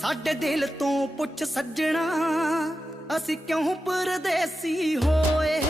ਸਾਡੇ ਦਿਲ ਤੋਂ ਪੁੱਛ ਸੱਜਣਾ, ਅਸੀਂ ਕਿਉਂ ਪਰਦੇਸੀ ਹੋਏ?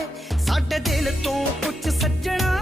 ਸਾਡੇ ਦਿਲ ਤੋਂ ਪੁੱਛ ਸੱਜਣਾ,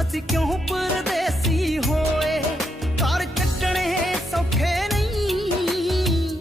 ਅਸੀਂ ਕਿਉਂ ਪਰਦੇਸੀ ਹੋਏ? ਘਰ ਛੱਡਣੇ ਸੌਖੇ ਨਹੀਂ।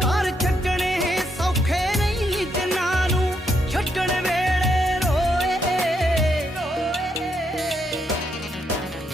ਘਰ ਛੱਡਣੇ ਸੌਖੇ ਨਹੀਂ, ਜਿਨ੍ਹਾਂ ਨੂੰ ਛੱਡਣ ਵੇਲੇ ਰੋਏ।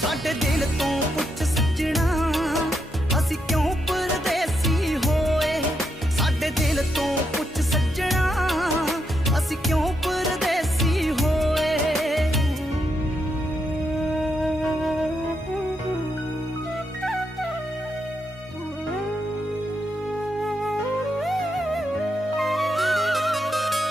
ਸਾਡੇ ਦਿਲ ਤੋਂ ਪੁੱਛ